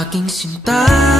Aking sinta